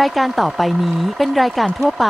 รายการต่อไปนี้เป็นรายการทั่วไป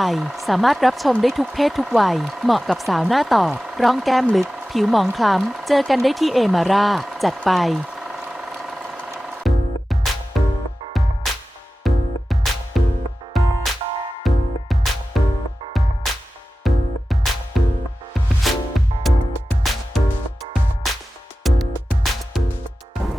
สามารถรับชมได้ทุกเพศทุกวัย เหมาะกับสาวหน้าต่อ ร้องแก้มลึก ผิวหมองคล้ำ เจอกันได้ที่เอมาร่า จัดไป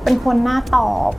เป็นคนหน้าตอบ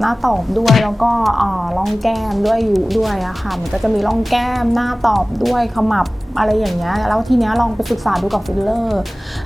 หน้าตอบด้วยแล้วก็อ่าร่องแก้มด้วยอายุด้วยอะค่ะ มันก็จะมีร่องแก้มหน้าตอบด้วยขมับอะไรอย่างเงี้ยแล้วทีเนี้ยลองไปศึกษาดูกับฟิลเลอร์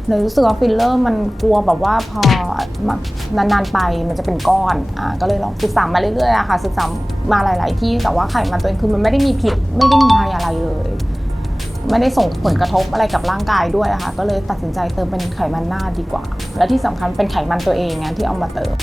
เลยรู้สึกว่าฟิลเลอร์มันกลัวแบบว่าพอนานๆไปมันจะเป็นก้อนอ่าก็เลยลองศึกษามาเรื่อยๆอะค่ะ ศึกษามาหลาย ๆ ที่แต่ว่าไขมันตัวเองคือมันไม่ได้มีพิษไม่ได้มีภัยอะไรเลยไม่ได้ส่งผลกระทบอะไรกับร่างกายด้วยะค่ะก็เลยตัดสินใจเติมเป็นไขมันหน้าดีกว่า และที่สำคัญเป็นไขมันตัวเองไงที่เอามาเติม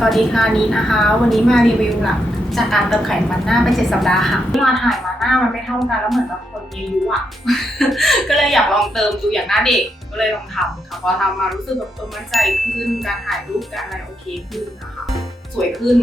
สวัสดีค่ะนี้นะคะ วันนี้มารีวิวหลังจากการเติมไขมันหน้าไปเจ็ดสัปดาห์ค่ะเวลาถ่ายมาหน้ามันไม่เท่ากันแล้วเหมือนกับคนมีอายุอะ ก็เลยอยากลองเติมดูอย่างหน้าเด็ก ก็เลยลองทำค่ะพอทำมารู้สึกแบบเออมั่นใจขึ้น การถ่ายรูปการอะไรโอเคขึ้นนะคะ สวยขึ้น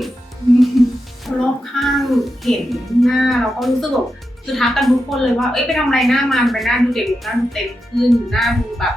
รอบข้างเห็นหน้าเราก็รู้สึกแบบคือทักกันทุกคนเลยว่า เอ้ยไปทำอะไรหน้ามันไปหน้าดูเด็กหน้าดูเต็มขึ้นหน้าดูแบบ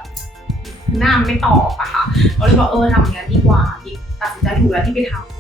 หน้าไม่ตอบอะค่ะก็เลยบอกเออทำอย่างนั้ดีกว่าที่ ตัดสินใจถูกแล้วที่ไปทำ